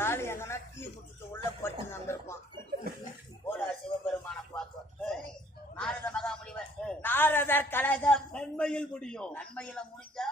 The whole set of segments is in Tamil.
ஆளு எங்கன்னா டீ குடிச்சிட்டு உள்ள பட்டு வந்திருப்பான் போடா சிவபெருமான சரி, நாரத மகாமுனிவர் நாரதர் கழகம் நன்மையில் முடியும் நன்மையில முடிஞ்சா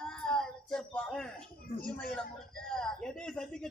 வச்சிருப்போம் தீமையில முடிஞ்சா எதை சந்திக்க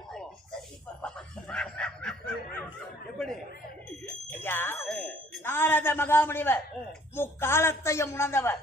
இப்போ. சந்திப்போம். எப்படி ஐயா நாரத மகாமுனிவர் முக்காலத்தையும் உணர்ந்தவர்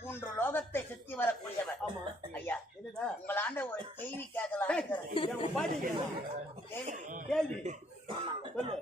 மூன்று லோகத்தை சுத்தி வரக்கூடியவர் ஐயா உங்களாண்ட ஒரு கேள்வி கேட்கலாம். கேள்வி. சொல்லு.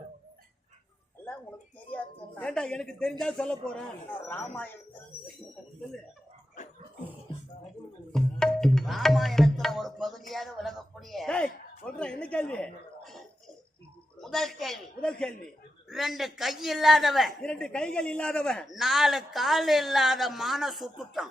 எல்லாம் உங்களுக்கு தெரியாது. ஏண்டா எனக்கு தெரிஞ்சா சொல்ல போறேன். ராமாயணத்தில். ராமாயணத்துல ஒரு பகுதியாக விளங்கக்கூடிய டேய் சொல்றேன் என்ன கேள்வி? முதல் கேள்வி. முதல் கேள்வி. ரெண்டு கை இல்லாதவன். இரண்டு கைகள் இல்லாதவன். நாலு கால் இல்லாத மான சுட்டுட்டான்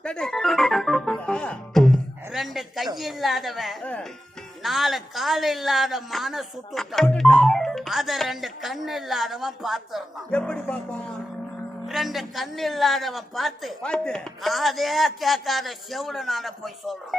ரெண்டு கை இல்லாதவன் நாலு கால் இல்லாத மான சுட்டுட்டான். போட்டுட்டான். அத ரெண்டு கண் இல்லாதவன் பார்த்திருந்தான் எப்படி பாப்பான் ரெண்டு கண் இல்லாதவன் பார்த்து காதே கேட்காத செவுடனான போய் சொல்றான்.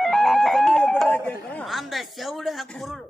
அந்த செவுட குருள்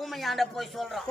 ஊமையாண்ட போய் சொல்றான்.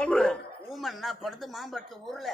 ஊமன்னா படுத்து மாம்பழத்து ஊர்ல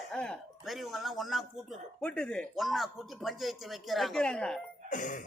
பெரியவங்க எல்லாம் ஒன்னா கூட்டுது. கூட்டுது. ஒன்னா கூட்டி பஞ்சாயத்து வைக்கிறாங்க.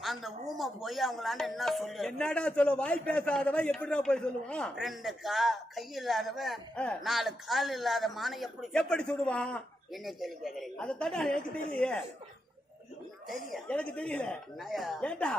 அந்த ஊமை போய் அவங்களாண்ட என்ன சொல்லு என்னடா சொல்ல வாய் பேசாதவன் எப்படிடா போய் சொல்லுவான் ரெண்டு கா கை இல்லாதவன் நாலு கால் இல்லாத மானை எப்படி எப்படி சுடுவான் என்ன கேள்வி கேக்குறீங்க அதை தாண்டா எனக்கு தெரியலையே. தெரியும் எனக்கு தெரியல? ஏண்டா?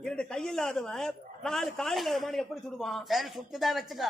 இரண்டு கை இல்லாதவன் நாலு கால் இல்லாதவன் எப்படி சுடுவான் சரி சுட்டுதான் வச்சுக்கோ.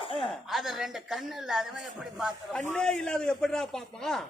அது ரெண்டு கண்ணு இல்லாதவன் எப்படி பாக்குறான் கண்ணே இல்லாத எப்படிடா பாப்பான்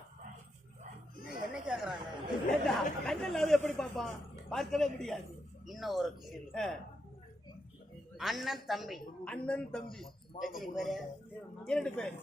என்ன கேக்குறாங்க? கண்ணு இல்லாத எப்படி பாப்பான் பார்க்கவே முடியாது. இன்னும் ஒரு கேள்வி. அண்ணன் தம்பி. அண்ணன் தம்பி. எத்தனை பேரு? இரண்டு பேர்.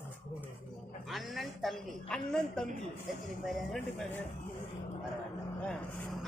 அண்ணன் தம்பி. அண்ணன் தம்பி. எத்தனை பேரு? ரெண்டு பேரு.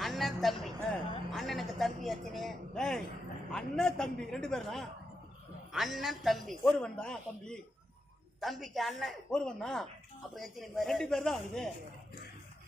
அண்ணன் தம்பி. அண்ணனுக்கு தம்பி எத்தனை? அண்ணன் தம்பி ரெண்டு பேர் தான் அண்ணன் தம்பி. ஒருவன் தான் தம்பி. தம்பிக்கு அண்ணன். ஒருவன் தான். அப்ப எத்தனை பேரு? ரெண்டு பேர் தான் வருது.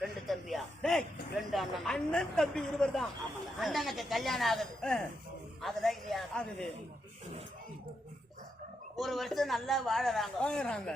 ரெண்டு தம்பியா? டேய் ரெண்டு அண்ணன்? அண்ணன் தம்பி இருவர் தான். ஆமாங்க அண்ணனுக்கு கல்யாணம் ஆகுது. ஆகுதா இல்லையா? ஆகுது. ஒரு வருஷம் நல்லா வாழறாங்க?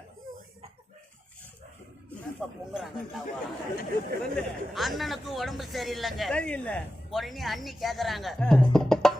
சொல்லு. அண்ணனுக்கு உடம்பு சரியில்லைங்க. சரியில்லை. உடனே அண்ணி கேக்குறாங்க.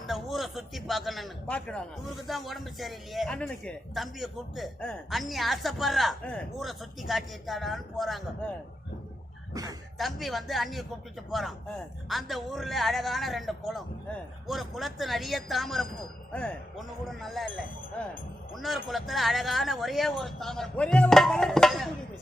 இந்த ஊரை சுத்தி பார்க்கணும்னு. பாக்குறாங்க இவருக்கு தான் உடம்பு சரியில்லையே. அண்ணனுக்கு. தம்பிய கூப்பிட்டு அண்ணி ஆசைப்படுறா. ஊரை சுத்தி காட்டிட்டாடான்னு போறாங்க. தம்பி வந்து அண்ணிய கூப்பிட்டு போறான். அந்த ஊர்ல அழகான ரெண்டு குளம். ஒரு குளத்து நிறைய தாமரைப்பூ ஆ, ஒண்ணு கூட நல்லா இல்ல. ஆ. இன்னொரு குளத்துல அழகான ஒரே ஒரு தாமரைப்பூ ஒரே ஒரு மலர்.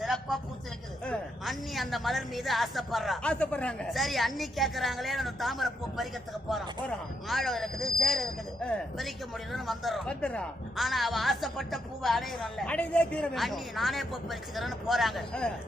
சிறப்பா பூத்து இருக்குது ஆ, அண்ணி அந்த மலர் மீது ஆசைப்படுறா. ஆசைப்படுறாங்க. சரி அண்ணி கேக்குறாங்களே அந்த தாமரைப்பூ பறிக்கிறதுக்கு போறான் போறான் ஆழம் இருக்குது சேர் இருக்குது. பறிக்க முடியலன்னு வந்துடுறான் வந்துடுறான் ஆனா அவ ஆசைப்பட்ட பூவை அடையிறோம்ல அடையதே தீர அண்ணி நானே போய் பறிச்சுக்கிறேன்னு போறாங்க.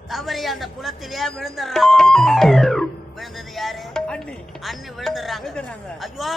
தவறி அந்த குளத்திலேயே விழுந்துடுறாங்க விழுந்தது யாரு? அண்ணி. அண்ணி விழுந்துடுறாங்க. ஐயோ.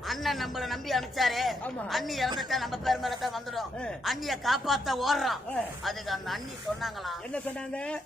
அண்ணன் நம்மள நம்பி அனுப்பிச்சாரு. அண்ணி இறந்துட்டா நம்ம பேர் மேல தான் வந்துடும். அண்ணிய காப்பாத்த ஓடுறான். ஆ. அதுக்கு அந்த அண்ணி சொன்னாங்களாம். என்ன சொன்னாங்க?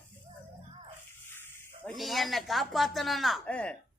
நீ என்ன காப்பாத்தனா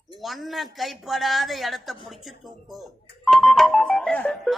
ஒன்ன கைப்படாத இடத்த புடிச்சு தூக்கு.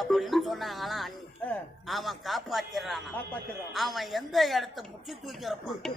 அப்படின்னு சொன்னாங்களாம் அண்ணி. ஆ, அவன் காப்பாத்திடுறானா. அவன் எந்த இடத்த புடிச்சு தூக்கிறப்பான்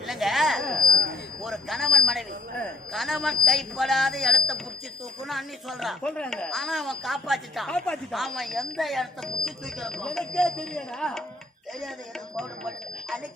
இல்லங்க. ஒரு கணவன் மனைவி. கணவன் கைப்படாத இடத்த புடிச்சு தூக்குன்னு அண்ணி சொல்றான். ஆனா அவன் காப்பாத்திட்டான். அவன் எந்த இடத்த புடிச்சு தூக்கிறப்பான் தெரியாதா? எனக்கு பவுடர் போட்டு. அது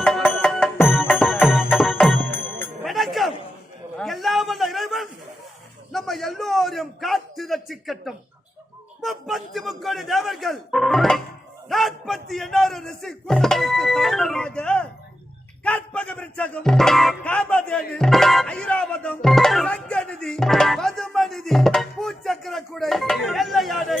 எல்லையாடை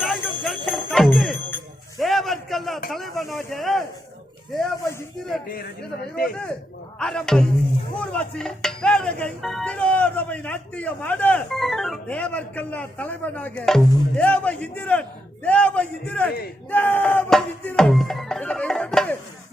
நாய்க்கும் கருத்தில் தாங்கி தேவர்க்கெல்லாம் தலைவனாக தேவ இந்திரன் அரம்பை ஊர்வசி பேரகை திரோதமை நாட்டியமாட தேவர்க்கெல்லாம் தலைவனாக தேவ இந்திரன் தேவ இந்திரன் தேவ இந்திரன்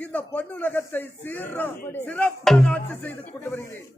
இந்த பொன்னுலகத்தை சீரம் சிறப்பான ஆட்சி செய்து கொண்டு வருகிறேன்.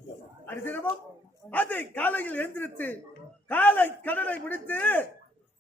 அனுதினமும் அதை காலையில் எழுந்திருத்து காலை கடலை முடித்து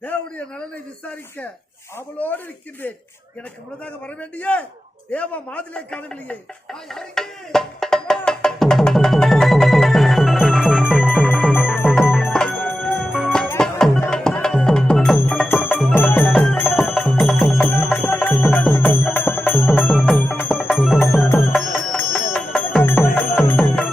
தேவனுடைய நலனை விசாரிக்க அவளோடு இருக்கின்றேன். எனக்கு முன்னதாக வர வேண்டிய தேவ மாதிலே காணவில்லையே.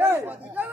எவனான்றா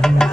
எல்லாம்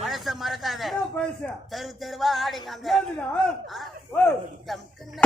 மனச மறக்காத? தெரு தெருவா ஆடிங்க அந்த ஏண்டுடா? ஆ? ஓ, டம்க்குன்னு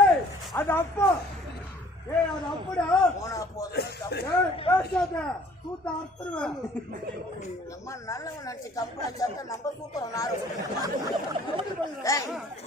ஏய், அது அப்பா. ஏய், அது அப்படா. போனா போதும் பேசாத. தூத்த அறுத்துருவேன். நல்லவன் நினைச்சு தப்பா நம்ம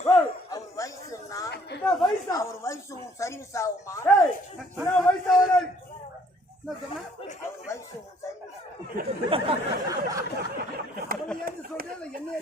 ஓ, அவர் வயசுன்னா வயசா? அவர் வயசும் சர்வீஸ் ஆகுமா வயசா? அவர் வயசும் சர்வீஸ் இல்ல என்னை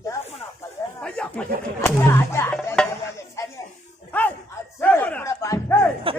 கேப்பனா பையன் ஐயா, பையன். ஐயா ஐயா ஐயா ஐயா ஐயா சரி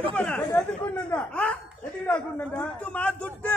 கூட? எதுக்கு துட்டுமா துட்டு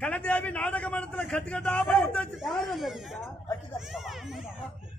கலதேவி நாடக மடத்துல கட்டு கட்டாம விட்டாச்சு. யார் வந்தா இதுக்கா? கட்டு கட்டவா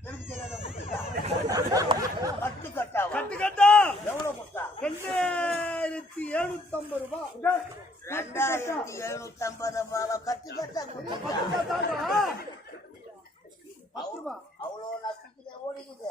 எனக்கு தெரியாத புரியுதா? கட்டு கட்டாவா கட்டு கட்டா எவ்வளவு கொடுத்தா ரெண்டாயிரத்தி எழுநூத்தி ஐம்பது ரூபாய் ரெண்டாயிரத்தி எழுநூத்தி ஐம்பது ரூபாவா கட்டு கட்டா கொடுத்தா இதாடா. அவ்வளோ நஷ்டத்துல ஓடிக்குது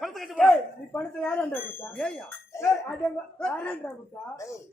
பணத்தை கட்டு போ. ஏய், நீ பணத்தை யாராண்டா கொடுத்தா? ஏய்யா ஏய், அடங்க, யாராண்டா கொடுத்தா? ஏய்,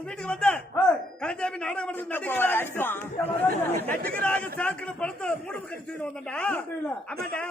உன் வீட்டுக்கு வந்த கலைஞாமி நாடகம் படத்துக்கு நடிகராக நடிகராக சேர்க்கிற படத்தை மூணு கடிச்சு வந்தா ஆமாடா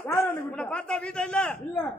உன்னை பார்த்தா வீட்டை இல்ல.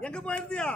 எங்க போயிருந்தியா?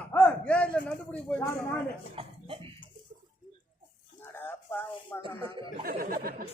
ஏ இல்ல நண்டுபிடி போயிருந்தா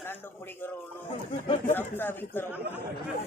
கண்டு பிடிக்கிறவனும் சப்தா விற்கிறவனும்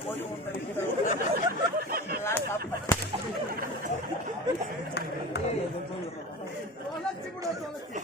போய் ஒன்று விற்கிறவனும் தொலைச்சி கூட தொலைச்சி.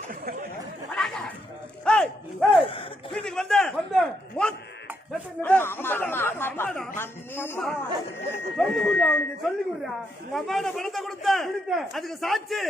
சொல்லி கொடுறா உங்க அம்மாவோட பணத்தை கொடுத்த கொடுத்தேன். அதுக்கு சாட்சி.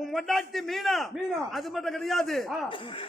உன் மொண்டாட்டி மீனா மீனா. அது மட்டும் கிடையாது.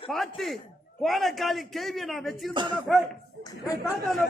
பாட்டி கோலக்காளி கேள்வியை நான் வச்சிருந்தா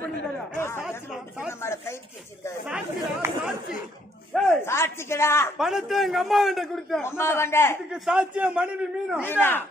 இந்த சாட்சிடா சாட்சிக்கடா. பணத்தை எங்க அம்மா கிட்ட கொடுத்தேன். அம்மா வந்த. இதுக்கு சாட்சியா மனைவி மீனா.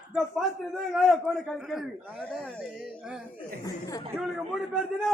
இத பார்த்தது எங்க ஆயா கோண கேள்வி. இவளுக்கு மூணு பேர் தானே?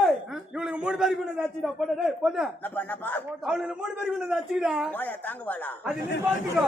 ஏய் இவளுக்கு மூணு பேருக்கு கொண்டு போட டேய் போட. அவளுக்கு மூணு பேருக்கு கொண்டு அச்சுடா போயா தாங்குவாளா? அது நீ பாத்துக்கோ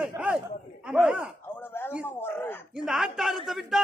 ஏய், இந்த ஆட்டாரத்தை விட்டா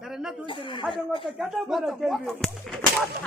வேற என்ன தொழில் தெரியும் அது உங்க கேட்டா போற கேள்வி.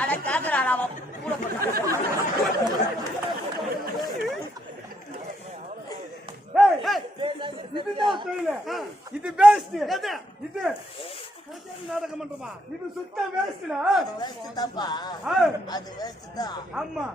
அட கேக்குறாளா அவன் கூட இதுதான் தொழில். இது எது? இது நாடகம் பண்றமா? இது சுத்த வேஸ்ட்டா வேஸ்ட் தான்ப்பா. அது வேஸ்ட் தான். ஆமா.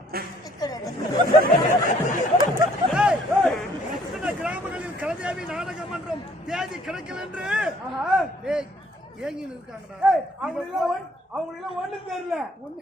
ஏய், கலதேவி நாடக மன்றம் தேதி கிடைக்கல என்று? ஏங்கின்னு இருக்காங்கடா. அவங்களெல்லாம் ஒண்ணும் தெரியல. ஒண்ணு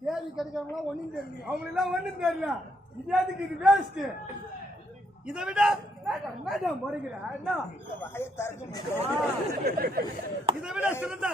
தேதி கிடைக்காமலாம் ஒன்றும் தெரியல. அவங்களெல்லாம் ஒண்ணும் தெரியல. இது எதுக்கு இது வேஸ்ட் இதை விட. இதை விட சிறந்த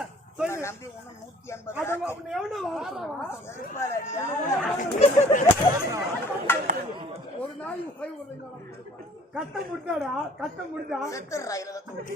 நூத்தி எண்பது போய் கட்ட கட்ட செத்துடுறா இருபத்தி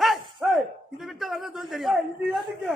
ஏய், ஏய் இதை விட்ட வர தொழில் தெரியும் இது எதுக்கு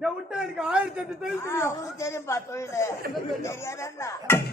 என் விட்டா எனக்கு ஆயிரத்தி எட்டு தொழில் தெரியும் தெரியும்பா தொழில் தெரியாதா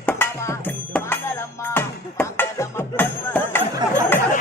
அம்மாவா வாங்கல் அம்மா வாங்கல் அம்மா போடுவா.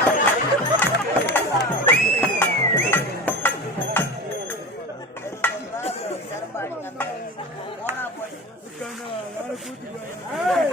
செருப்பா அடிக்காம போனா போய் ஏய்,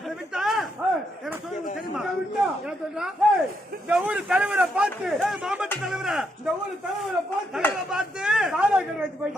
இதை விட்டா ஏய், என்ன சொல்லு தெரியுமா இதை விட்டா என்ன சொல்றா ஏய், இந்த ஊரு தலைவரை பார்த்து ஏய் மாம்பட்டு தலைவர இந்த ஊரு தலைவரை பார்த்து தலைவரை பார்த்து சாராய கடை வச்சு போயிட்டு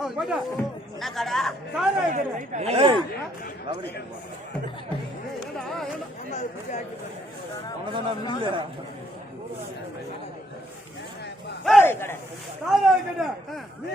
போடா என்ன கடா சாராய கடை ஏய், கடை சாராய கடை நீ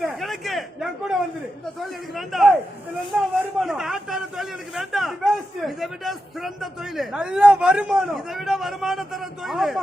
எனக்கு. என் கூட வந்துரு. இந்த தொழில் எனக்கு வேண்டாம். இதுல என்ன வருமானம்? ஆட்டான தொழில் எனக்கு வேண்டாம். வேஸ்ட் இதை விட சிறந்த தொழில். நல்ல வருமானம். இதை விட வருமானம் தர தொழில்.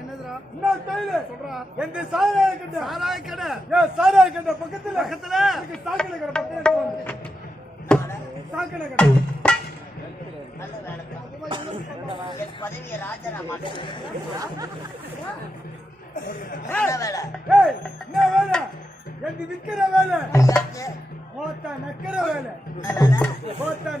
என்னதுடா? என்ன தொழில்? சொல்றா. எந்த சாராய கடை. சாராய கடை. ஏன் சாராய கடை பக்கத்துல. பக்கத்துல. எனக்கு சாக்கடை கடை பக்கத்துல. என்ன சாக்கடை கடை. நல்ல வேலை பதவியை ராஜினாமா நல்ல வேலை என்ன வேலை? எனக்கு விக்கிற வேலை. நக்கிற வேலை.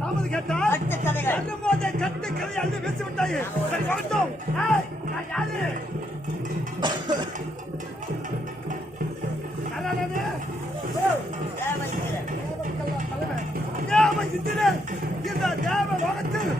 தாமது கேட்டா? கட்டு கதைகள் சொல்லும்போதே கட்டு கதை அள்ளி வீசி விட்டாயே. சரி. ஏய், நான் யாரு? தேவ இந்திரன், இந்த தேவ லோகத்தில்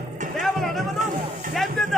அனைவரும் எந்தெந்த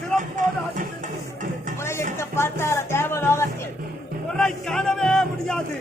சிறப்போடு பார்த்தால முறை காணவே முடியாது